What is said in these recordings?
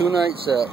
Two nights up.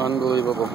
Unbelievable.